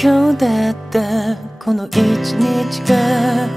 今日だったこの一日が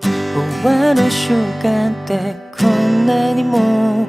終わる瞬間ってこんなにも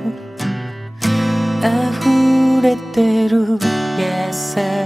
溢れてる優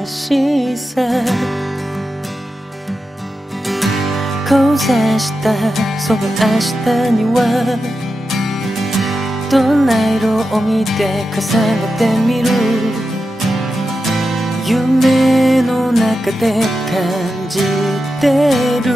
しさ交差したその明日にはどんな色を見て重ねてみる？夢の中で感じてる。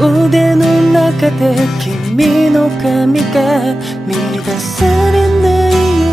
腕の中で君の髪が乱されないよ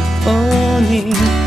うに。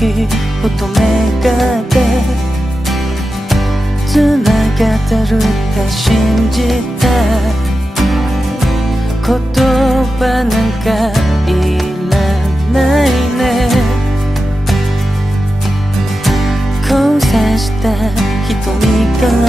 日乙女がで繋がってるって信じた。言葉なんかいらないね。交差した瞳から。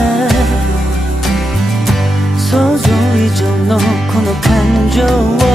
想像以上のこの感情を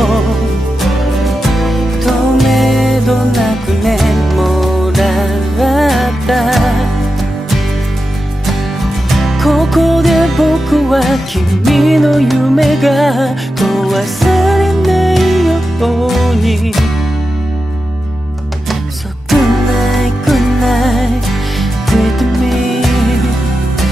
ここで僕は君の夢が壊されないように。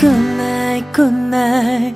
Good night, good night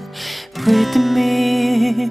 with me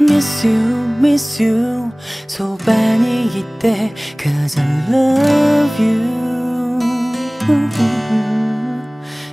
Miss you, miss you. So 이때 Cause I love you.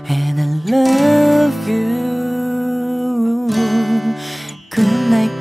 And I love you. Good night,